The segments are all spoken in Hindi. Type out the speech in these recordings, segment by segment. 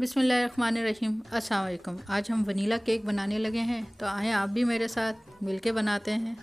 बिसमीम अस्सलाम आज हम वनीला केक बनाने लगे हैं तो आए आप भी मेरे साथ मिलके बनाते हैं।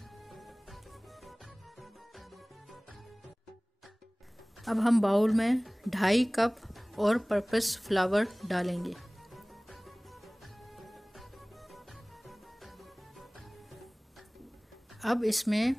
अब हम बाउल में ढाई कप और पर्पस फ्लावर डालेंगे। अब इसमें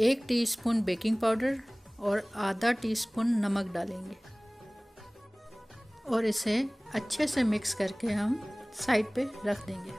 एक टीस्पून बेकिंग पाउडर और आधा टीस्पून नमक डालेंगे। और इसे अच्छे से मिक्स करके हम साइड पे रख देंगे।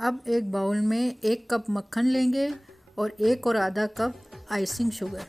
अब एक बाउल में एक कप मक्खन लेंगे और एक और आधा कप आइसिंग शुगर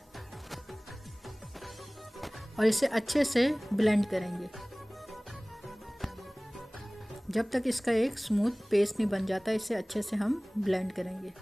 और इसे अच्छे से ब्लेंड करेंगे। जब तक इसका एक स्मूथ पेस्ट नहीं बन जाता, इसे अच्छे से हम ब्लेंड करेंगे।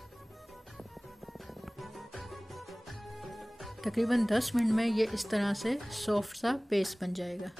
तकरीबन 10 मिनट में ये इस तरह से सॉफ्ट सा पेस्ट बन जाएगा।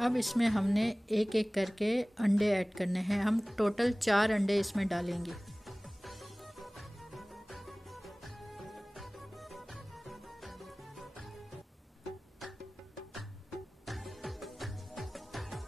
अब इसमें हमने एक एक करके अंडे ऐड करने हैं। हम टोटल चार अंडे इसमें डालेंगे।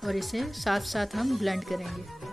और इसे साथ साथ हम ब्लेंड करेंगे।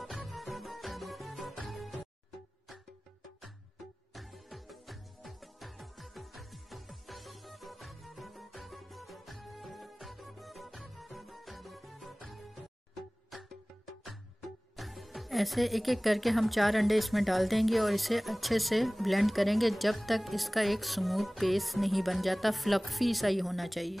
ऐसे एक एक करके हम चार अंडे इसमें डाल देंगे और इसे अच्छे से ब्लेंड करेंगे जब तक इसका एक स्मूथ पेस्ट नहीं बन जाता फ्लफ़ी सा ही होना चाहिए।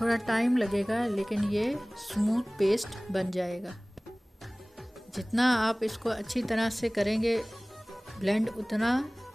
थोड़ा टाइम लगेगा, लेकिन ये स्मूथ पेस्ट बन जाएगा। जितना आप इसको अच्छी तरह से करेंगे ब्लेंड उतना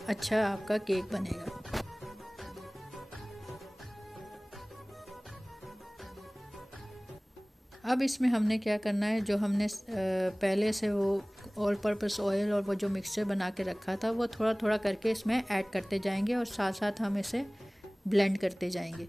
अच्छा आपका केक बनेगा। अब इसमें हमने क्या करना है, जो हमने पहले से वो ऑल पर्पस ऑयल और वो जो मिक्सचर बना के रखा था, वो थोड़ा थोड़ा करके इसमें ऐड करते जाएँगे और साथ साथ हम इसे ब्लेंड करते जाएँगे।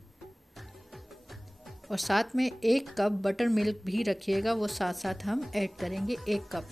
और साथ में एक कप बटर मिल्क भी रखिएगा, वो साथ साथ हम ऐड करेंगे एक कप।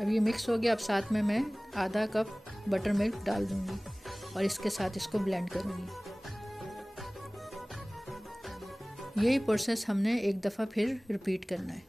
अब ये मिक्स हो गया, अब साथ में मैं आधा कप बटर मिल्क डाल दूँगी और इसके साथ इसको ब्लेंड करूँगी। यही प्रोसेस हमने एक दफ़ा फिर रिपीट करना है।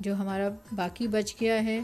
जो हमारा बाकी बच गया है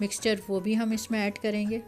मिक्सचर वो भी हम इसमें ऐड करेंगे।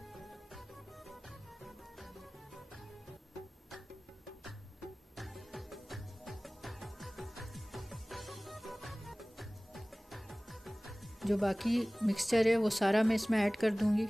जो बाकी मिक्सचर है, वो सारा मैं इसमें ऐड कर दूँगी।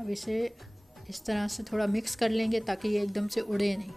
अब इसे इस तरह से थोड़ा मिक्स कर लेंगे ताकि ये एकदम से उड़े नहीं।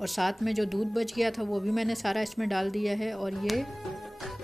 और साथ में जो दूध बच गया था, वो भी मैंने सारा इसमें डाल दिया है और ये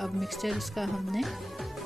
अब मिक्सचर इसका हमने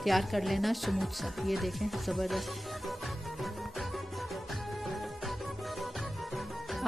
तैयार कर लेना स्मूथ सा। ये देखें, ज़बरदस्त।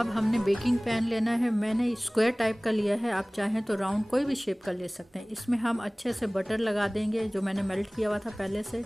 अब हमने बेकिंग पैन लेना है, मैंने स्क्वायर टाइप का लिया है, आप चाहें तो राउंड कोई भी शेप का ले सकते हैं। इसमें हम अच्छे से बटर लगा देंगे, जो मैंने मेल्ट किया हुआ था पहले से,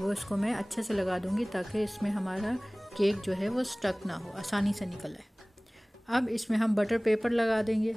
वो इसको मैं अच्छे से लगा दूँगी ताकि इसमें हमारा केक जो है वो स्टक ना हो, आसानी से निकल आए। अब इसमें हम बटर पेपर लगा देंगे।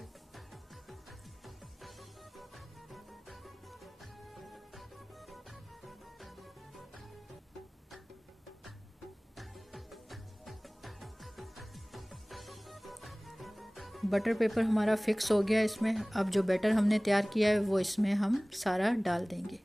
बटर पेपर हमारा फिक्स हो गया इसमें। अब जो बैटर हमने तैयार किया है, वो इसमें हम सारा डाल देंगे।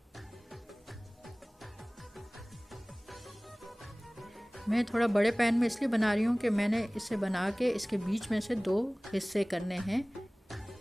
मैं थोड़ा बड़े पैन में इसलिए बना रही हूँ कि मैंने इसे बना के इसके बीच में से दो हिस्से करने हैं,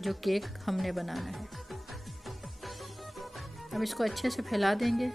जो केक हमने बनाना है। अब इसको अच्छे से फैला देंगे।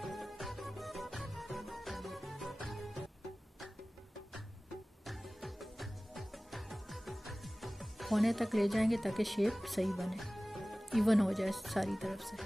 कोने तक ले जाएँगे ताकि शेप सही बने। इवन हो जाए सारी तरफ़ से।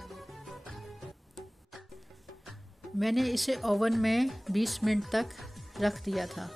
मैंने इसे ओवन में 20 मिनट तक रख दिया था।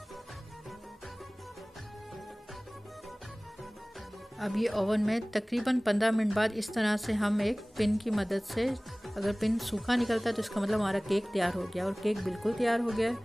अब ये ओवन में तकरीबन 15 मिनट बाद इस तरह से हम एक पिन की मदद से, अगर पिन सूखा निकलता है तो इसका मतलब हमारा केक तैयार हो गया और केक बिल्कुल तैयार हो गया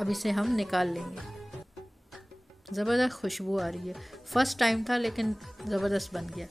अब इसे हम निकाल लेंगे। ज़बरदस्त खुशबू आ रही है। फ़र्स्ट टाइम था, लेकिन ज़बरदस्त बन गया।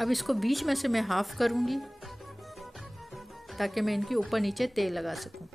अब इसको बीच में से मैं हाफ़ करूँगी, ताकि मैं इनके ऊपर नीचे तेल लगा सकूँ।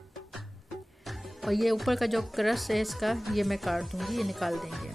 और ये ऊपर का जो क्रस है इसका, ये मैं काट दूँगी, ये निकाल देंगे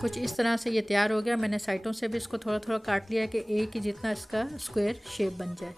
कुछ इस तरह से ये तैयार हो गया। मैंने साइटों से भी इसको थोड़ा थोड़ा काट लिया कि एक ही जितना इसका स्क्वायर शेप बन जाए।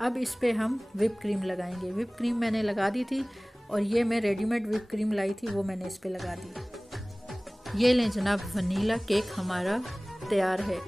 अब इस पर हम विप क्रीम लगाएँगे। विप क्रीम मैंने लगा दी थी और ये मैं रेडीमेड विप क्रीम लाई थी, वो मैंने इस पर लगा दी। ये लें जनाब, वनीला केक हमारा तैयार है।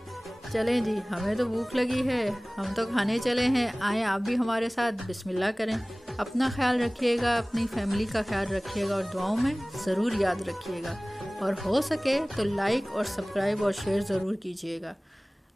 चलें जी, हमें तो भूख लगी है, हम तो खाने चले हैं। आए, आप भी हमारे साथ, बिस्मिल्लाह करें। अपना ख्याल रखिएगा, अपनी फैमिली का ख्याल रखिएगा और दुआओं में ज़रूर याद रखिएगा। और हो सके तो लाइक और सब्सक्राइब और शेयर ज़रूर कीजिएगा।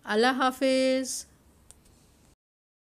अल्लाह हाफिज़।